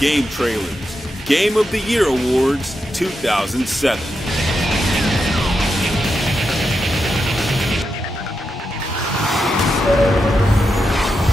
Game Trailers Game of the Year Awards 2007.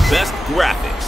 Best Graphics.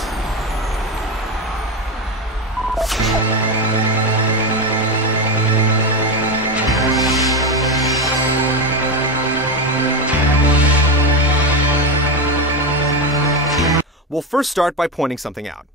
We'll first start by pointing something out.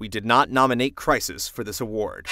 We did not nominate Crysis for this award.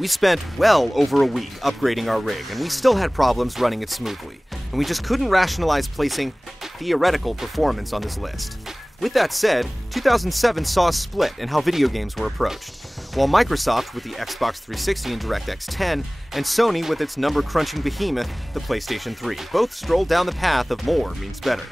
We spent well over a week upgrading our rig, and we still had problems running it smoothly, and we just couldn't rationalize placing theoretical performance on this list. With that said, 2007 saw a split in how video games were approached. While Microsoft with the Xbox 360 and DirectX 10, and Sony with its number crunching behemoth, the PlayStation 3, both strolled down the path of more means better.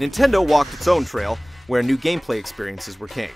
Nintendo walked its own trail, where new gameplay experiences were king.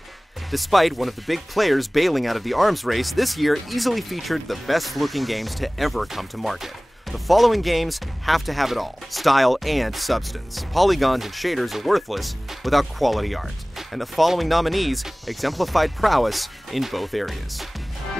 Despite one of the big players bailing out of the arms race, this year easily featured the best looking games to ever come to market. The following games have to have it all style and substance. Polygons and shaders are worthless without quality art. And the following nominees exemplified prowess in both areas.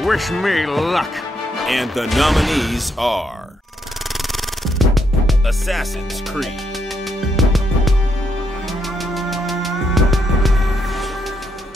Wish me luck. And the nominees are Assassin's Creed,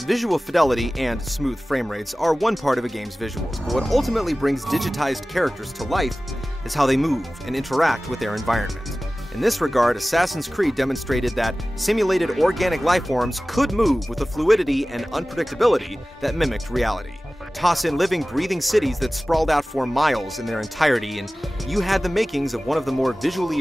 Visual fidelity and smooth frame rates are one part of a game's visuals, but what ultimately brings digitized characters to life is how they move and interact with their environment. In this regard, Assassin's Creed demonstrated that simulated organic lifeforms could move with a fluidity and unpredictability that mimicked reality. Toss in living, breathing cities that sprawled out for miles in their entirety, and you had the makings of one of the more visually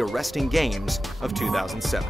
arresting games of 2007.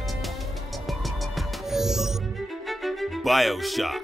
Bioshock,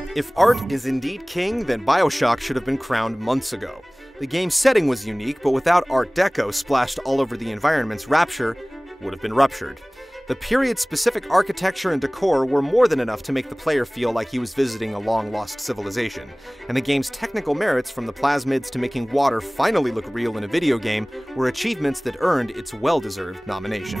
If art is indeed king, then Bioshock should have been crowned months ago. The game's setting was unique, but without Art Deco splashed all over the environment's Rapture would have been ruptured. The period specific architecture and decor were more than enough to make the player feel like he was visiting a long lost civilization, and the game's technical merits from the plasmids to making water finally look real in a video game were achievements that earned its well deserved nomination.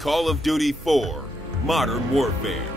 Call of Duty 4, Modern Warfare.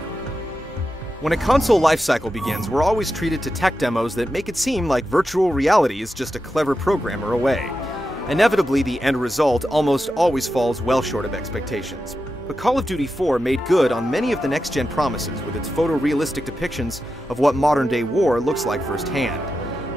When a console lifecycle begins, we're always treated to tech demos that make it seem like virtual reality is just a clever programmer away. Inevitably, the end result almost always falls well short of expectations. But Call of Duty 4 made good on many of the next gen promises with its photorealistic depictions of what modern day war looks like firsthand.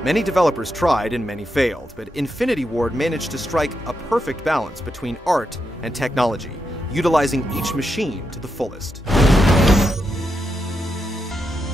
Many developers tried and many failed, but Infinity Ward managed to strike a perfect balance between art and technology, utilizing each machine to the fullest.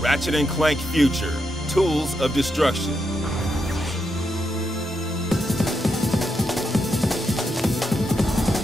Ratchet and Clank Future, Tools of Destruction.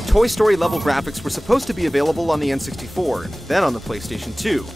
Toy Story level graphics were supposed to be available on the N64 and then on the PlayStation 2,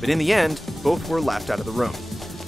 but in the end, both were laughed out of the room.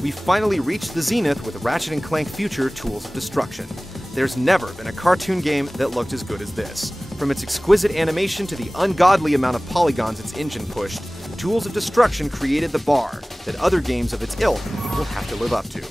We finally reached the zenith with Ratchet and Clank Future Tools of Destruction. There's never been a cartoon game that looked as good as this. From its exquisite animation to the ungodly amount of polygons its engine pushed, Tools of Destruction created the bar that other games of its ilk will have to live up to.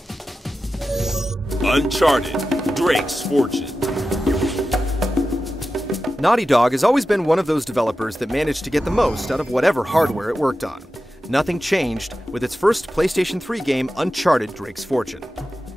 Uncharted, Drake's Fortune. Naughty Dog has always been one of those developers that managed to get the most out of whatever hardware it worked on. Nothing changed with its first PlayStation 3 game, Uncharted Drake's Fortune.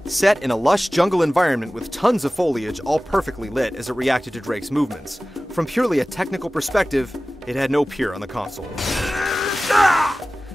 Set in a lush jungle environment with tons of foliage all perfectly lit as it reacted to Drake's movements. From purely a technical perspective, it had no peer on the console.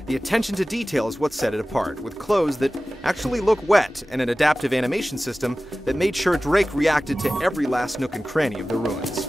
The attention to detail is what set it apart, with clothes that actually look wet and an adaptive animation system that made sure Drake reacted to every last nook and cranny of the ruins.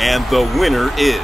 And the winner is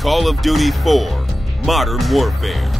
Call of Duty 4, Modern Warfare.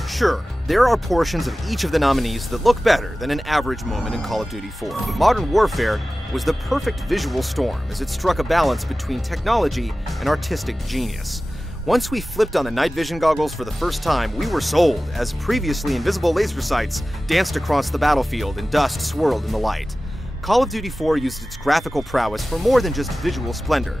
Sure, there are portions of each of the nominees that look better than an average moment in Call of Duty 4, but Modern Warfare was the perfect visual storm as it struck a balance between technology and artistic genius. Once we flipped on the night vision goggles for the first time, we were sold as previously invisible laser sights danced across the battlefield and dust swirled in the light. Call of Duty 4 used its graphical prowess for more than just visual splendor,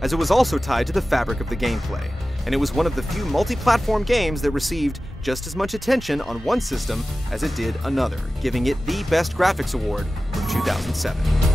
as it was also tied to the fabric of the gameplay. And it was one of the few multi platform games that received just as much attention on one system as it did another, giving it the Best Graphics Award from 2007.